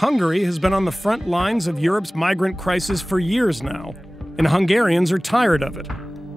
Hungary has been on the front lines of Europe's migrant crisis for years now, and Hungarians are tired of it.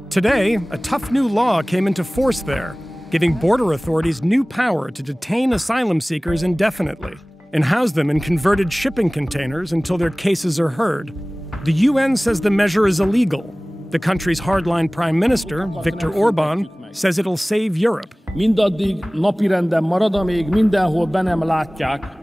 Today, a tough new law came into force there, giving border authorities new power to detain asylum seekers indefinitely and house them in converted shipping containers until their cases are heard. The UN says the measure is illegal. The country's hardline prime minister, Viktor Orban, says it'll save Europe. Mindaddig napirenden marad, amíg mindenhol be nem látják,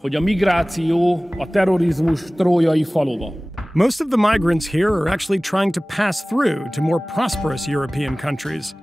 hogy a migráció a terrorizmus trójai falova. Most of the migrants here are actually trying to pass through to more prosperous European countries.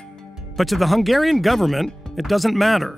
But to the Hungarian government, it doesn't matter.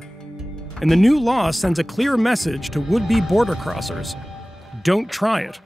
And the new law sends a clear message to would be border crossers don't try it.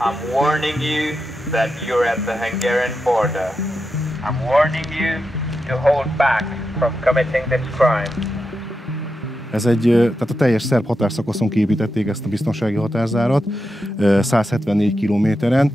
I'm warning you that you're at the Hungarian border. I'm warning you to hold back from committing this crime. Ez egy, tehát a teljes szerb határszakaszon képítették ezt a biztonsági határzárat, 174 kilométeren,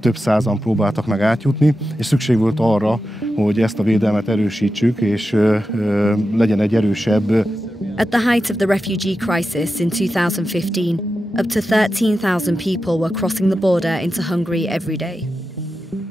több százan próbáltak meg átjutni, és szükség volt arra, hogy ezt a védelmet erősítsük, és legyen egy erősebb. At the height of the refugee crisis in 2015, up to 13,000 people were crossing the border into Hungary every day.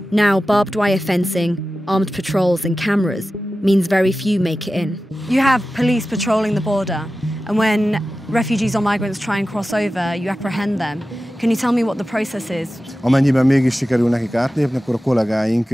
Now, barbed wire fencing, armed patrols, and cameras means very few make it in. You have police patrolling the border, and when refugees or migrants try and cross over, you apprehend them. Can you tell me what the process is? Amennyiben mégis sikerül nekik átlépni, akkor a kollégáink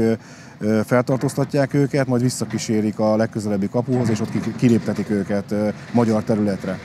feltartóztatják őket, majd visszakísérik a legközelebbi kapuhoz, és ott kiléptetik őket magyar területre.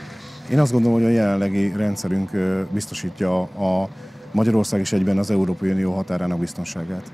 Én azt gondolom, hogy a jelenlegi rendszerünk biztosítja a Magyarország is egyben az Európai Unió határának biztonságát.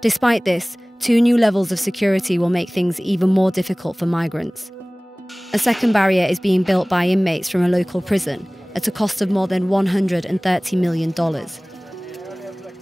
Despite this, two new levels of security will make things even more difficult for migrants. A second barrier is being built by inmates from a local prison at a cost of more than $130 million.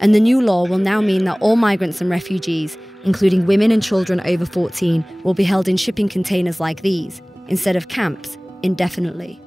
And the new law will now mean that all migrants and refugees, including women and children over 14, will be held in shipping containers like these, instead of camps, indefinitely.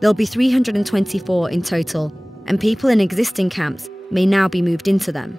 There'll be 324 in total, and people in existing camps may now be moved into them.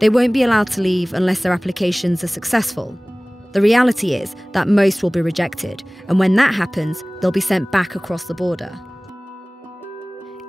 They won't be allowed to leave unless their applications are successful. The reality is that most will be rejected, and when that happens, they'll be sent back across the border.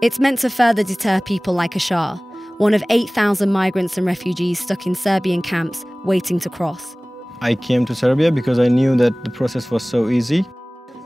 It's meant to further deter people like Ashar, one of 8,000 migrants and refugees stuck in Serbian camps waiting to cross. I came to Serbia because I knew that the process was so easy.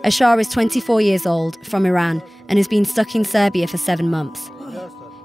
Ashar is 24 years old, from Iran, and has been stuck in Serbia for seven months.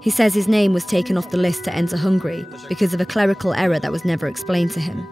He says his name was taken off the list to enter Hungary because of a clerical error that was never explained to him.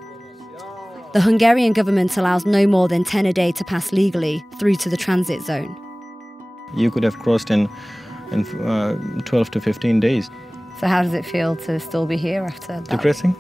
The Hungarian government allows no more than 10 a day to pass legally through to the transit zone. You could have crossed in, in uh, 12 to 15 days. So, how does it feel to still be here after that? Depressing,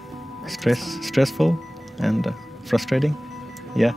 stress, stressful, and uh, frustrating. Yeah.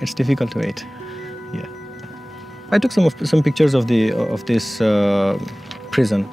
It's difficult to wait. I took some of, some pictures of the of this uh, prison,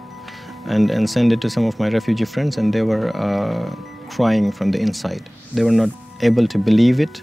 and and sent it to some of my refugee friends, and they were uh, crying from the inside. They were not able to believe it,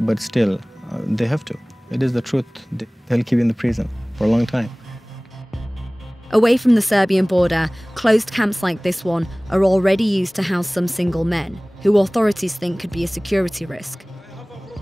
but still, uh, they have to. It is the truth. They'll keep in the prison for a long time. Away from the Serbian border, closed camps like this one are already used to house some single men, who authorities think could be a security risk.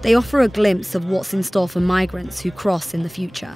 They offer a glimpse of what's in store for migrants who cross in the future.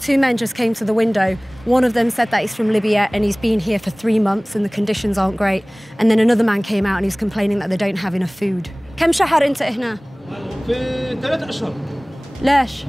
Two men just came to the window. One of them said that he's from Libya and he's been here for three months and the conditions aren't great. And then another man came out and he's complaining that they don't have enough food. كم شهر أنت هنا؟ في ثلاث أشهر. ليش؟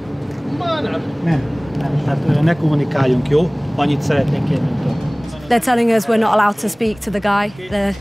ما نعرف. Nem, nem. Tehát ne kommunikáljunk, jó? Annyit szeretnénk kérni They're telling us we're not allowed to speak to the guy. The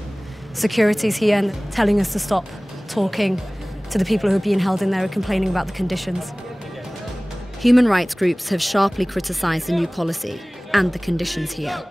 security's here and telling us to stop talking to the people who are being held in there are complaining about the conditions. Human rights groups have sharply criticised the new policy and the conditions here.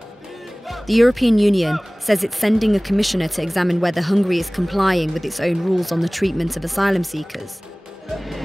The European Union says it's sending a commissioner to examine whether Hungary is complying with its own rules on the treatment of asylum seekers.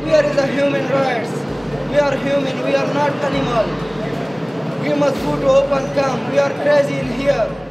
We are the human rights. We are human, we are not animal. We must go to open camp. We are crazy in here.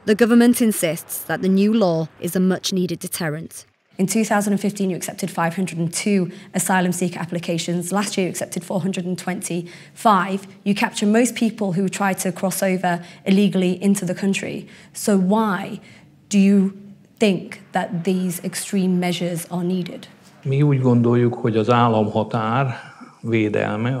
The government insists that the new law is a much needed deterrent. In 2015, you accepted 502 asylum seeker applications. Last year, you accepted 425. You capture most people who try to cross over illegally into the country. So, why do you think that these extreme measures are needed? Mi úgy gondoljuk, hogy az államhatár védelme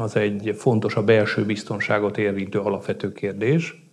az egy fontos a belső biztonságot érintő alapvető kérdés,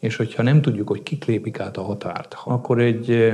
és hogyha nem tudjuk, hogy kik lépik át a határt, akkor egy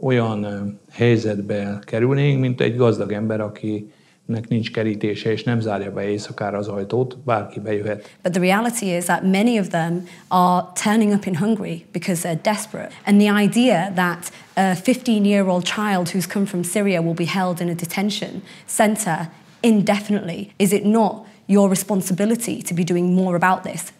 olyan helyzetbe kerülnénk, mint egy gazdag ember, aki nek nincs kerítése, és nem zárja be éjszakára az ajtót, bárki bejöhet. But the reality is that many of them are turning up in Hungary because they're desperate. And the idea that a 15-year-old child who's come from Syria will be held in a detention center indefinitely, is it not your responsibility to be doing more about this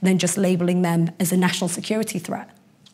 than just labeling them as a national security threat?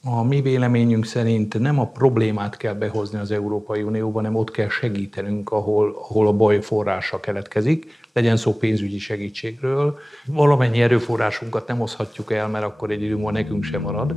A mi véleményünk szerint nem a problémát kell behozni az Európai Unióba, hanem ott kell segítenünk, ahol, ahol a baj forrása keletkezik. Legyen szó pénzügyi segítségről. Valamennyi erőforrásunkat nem oszhatjuk el, mert akkor egy idő nekünk sem marad.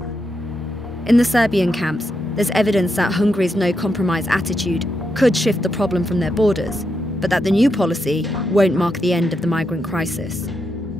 In the Serbian camps, there's evidence that Hungary's no compromise attitude could shift the problem from their borders, but that the new policy won't mark the end of the migrant crisis.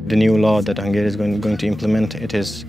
The new law that Hungary is going, going to implement, it is,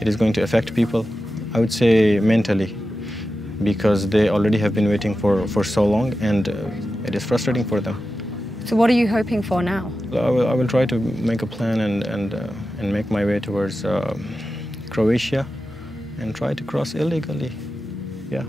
it is going to affect people I would say mentally, because they already have been waiting for, for so long and uh, it is frustrating for them. So what are you hoping for now? I will, I will try to make a plan and, and, uh, and make my way towards uh, Croatia and try to cross illegally. Yeah.